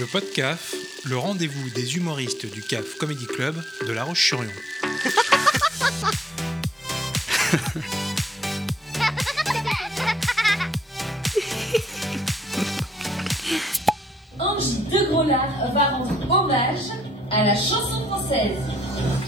Le podcast, le rendez-vous des humoristes du CAF Comedy Club de La Roche-sur-Yon. Angie de Grolard va rendre hommage à la chanson française.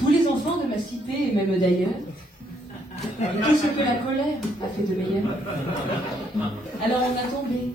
Tous les enfants de ma cité, et même d'ailleurs, tout ce que la colère a fait de meilleur. Alors on a tombé.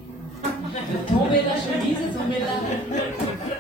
Tombé la chemise,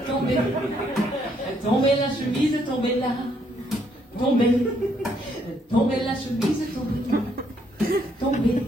tombé Tombé la chemise, tombé là. Tombé. Tombé la chemise, tombé là. Tombé.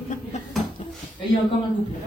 Et il y a encore un couplet.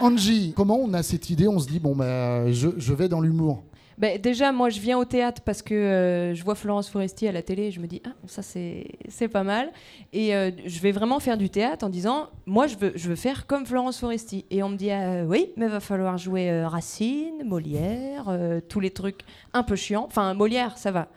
Angie, comment on a cette idée? On se dit, bon, bah, je, je vais dans l'humour. Ben, déjà, moi, je viens au théâtre parce que euh, je vois Florence Foresti à la télé et je me dis, ah, ça, c'est pas mal. Et euh, je vais vraiment faire du théâtre en disant, moi, je veux, je veux faire comme Florence Foresti. Et on me dit, ah, oui, mais va falloir jouer euh, Racine, Molière, tous les trucs un peu chiants. Enfin, Molière, ça va.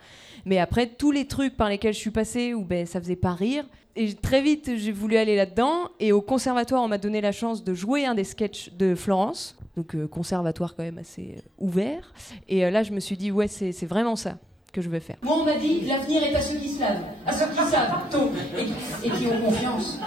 Mais après, tous les trucs par lesquels je suis passée où ben, ça faisait pas rire. Et très vite, j'ai voulu aller là-dedans. Et au conservatoire, on m'a donné la chance de jouer un des sketchs de Florence. Donc, euh, conservatoire quand même assez euh, ouvert. Et euh, là, je me suis dit, ouais, c'est vraiment ça que je veux faire. Moi, on m'a dit, l'avenir est à ceux qui se lavent, à ceux qui savent, tôt, et, et qui ont confiance.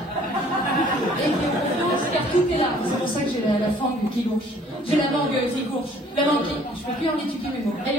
Et qui ont confiance, car tout est là. C'est pour ça que j'ai la, la fangue qui louche. J'ai la mangue qui courche. La mangue qui... Je peux plus en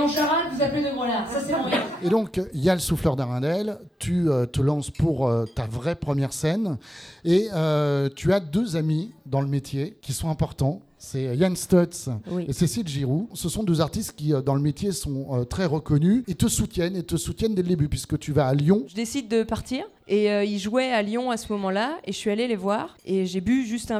Rayon charade, vous appelez de Grolard. Ça, c'est mon rien. Et donc, il y a le souffleur d'Arundel, tu euh, te lances pour euh, ta vraie première scène, et euh, tu as deux amis dans le métier qui sont importants. C'est Yann Stutz Oui. et Cécile Giroux. Ce sont deux artistes qui, dans le métier, sont euh, très reconnus et te soutiennent, et te soutiennent dès le début, puisque tu vas à Lyon. Je décide de partir et euh, ils jouaient à Lyon à ce moment-là et je suis allée les voir et j'ai bu juste un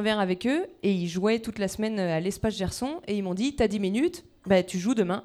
verre avec eux et ils jouaient toute la semaine à l'espace Gerson et ils m'ont dit t'as 10 minutes, bah tu joues demain.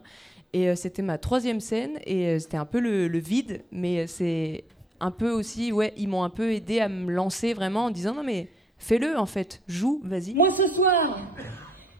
Et euh, c'était ma troisième scène et euh, c'était un peu le, vide mais euh, c'est un peu aussi, ouais, ils m'ont un peu aidé à me lancer vraiment en disant non mais fais-le en fait, joue, vas-y. Moi, ce soir,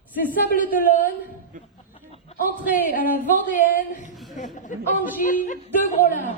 c'est Sable d'Olonne, entrée à la Vendéenne, Angie de Grolard.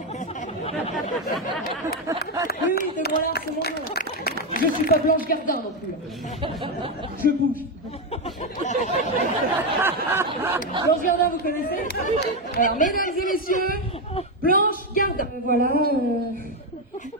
Oui, de Grolard, c'est mon nom. Je suis pas Blanche Gardin non plus. Je bouge. Blanche Gardin, vous connaissez? Alors, mesdames et messieurs, Blanche Gardin. Voilà, euh,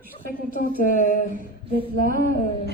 je suis très contente euh, d'être là. euh.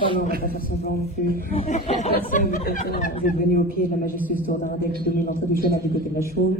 Oh non, on va pas faire semblant non plus. Vous êtes venu au pied de la majestueuse tour d'Ardel qui domine l'entrée du chemin du côté de la Chaume.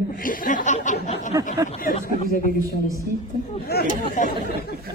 C'est ce que vous avez lu sur le site.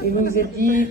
Et vous vous êtes dit,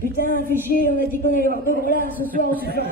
putain, fais chier, on a dit qu'on allait voir deux là ce soir au super.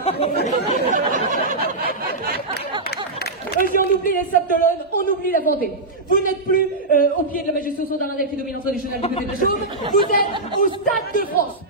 Et si on oublie les Sables d'Olonne, on oublie la Vendée. Vous n'êtes plus euh, au pied de la majestueuse d'Ardel qui domine l'entrée du chemin du côté de la Chaume. Vous êtes au Stade de France.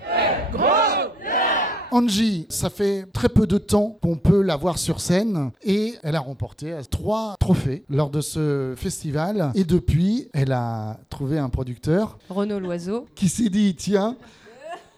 Angie, ça fait très peu de temps qu'on peut la voir sur scène et elle a remporté trois trophées lors de ce festival. Et depuis, elle a trouvé un producteur Renaud Loiseau. qui s'est dit tiens,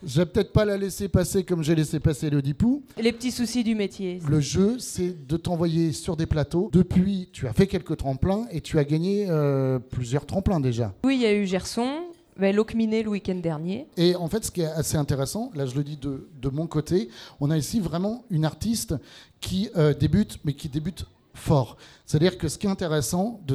je vais peut-être pas la laisser passer comme j'ai laissé passer le Dipou. Les petits soucis du métier. Le jeu, c'est de t'envoyer sur des plateaux. Depuis, tu as fait quelques tremplins et tu as gagné euh, plusieurs tremplins déjà. Oui, il y a eu Gerson, ben, Locminé le week-end dernier. Et en fait, ce qui est assez intéressant, là je le dis de, de mon côté, on a ici vraiment une artiste qui euh, débute, mais qui débute fort. C'est-à-dire que ce qui est intéressant de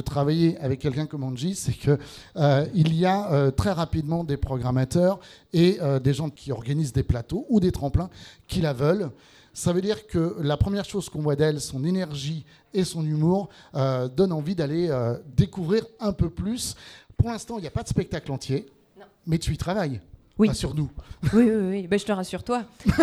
travailler avec quelqu'un comme Angie, c'est que euh, y a euh, très rapidement des programmateurs et euh, des gens qui organisent des plateaux ou des tremplins qui la veulent. Ça veut dire que la première chose qu'on voit d'elle, son énergie et son humour, donne envie d'aller découvrir un peu plus. Pour l'instant, il n'y a pas de spectacle entier, Non. mais tu y travailles. Oui. Rassure-nous. Oui, oui, oui. Ben, je te rassure, toi.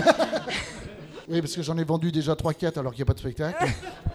Oui, parce que j'en ai vendu déjà 3-4 alors qu'il n'y a pas de spectacle.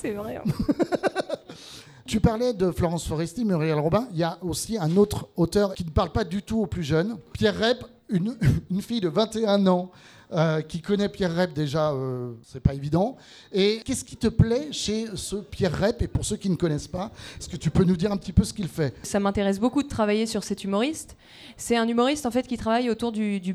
C'est vrai. hein. tu parlais de Florence Foresti, Muriel Robin. Il y a aussi un autre auteur qui ne parle pas du tout aux plus jeunes, Pierre Rep, une, une fille de 21 ans. euh, qui connaît Pierre Rep déjà, euh, c'est pas évident. Et qu'est-ce qui te plaît chez ce Pierre Rep? Et pour ceux qui ne connaissent pas, est-ce que tu peux nous dire un petit peu ce qu'il fait? Ça m'intéresse beaucoup de travailler sur cet humoriste. C'est un humoriste en fait qui travaille autour du, du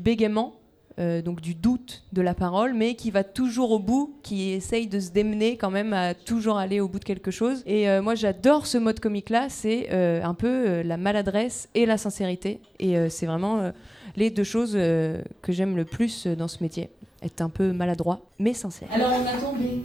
bégaiement, euh, donc du doute de la parole, mais qui va toujours au bout, qui essaye de se démener quand même à toujours aller au bout de quelque chose. Et euh, moi j'adore ce mode comique-là, c'est euh, un peu la maladresse et la sincérité. Et c'est vraiment les deux choses que j'aime le plus dans ce métier. Être un peu maladroit, mais sincère. Alors on a tombé.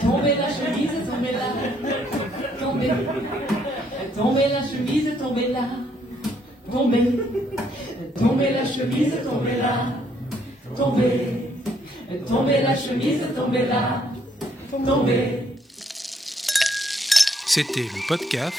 Tomber la chemise, tomber là. Tomber. Tomber la chemise, tomber là. Tomber. Tomber la chemise, tomber là. Tomber. Tomber la chemise, tomber là. Tomber. C'était le podcast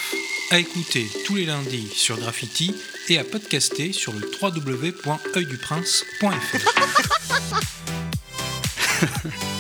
à écouter tous les lundis sur Graffiti et à podcaster sur le www.oeilduprince.fr.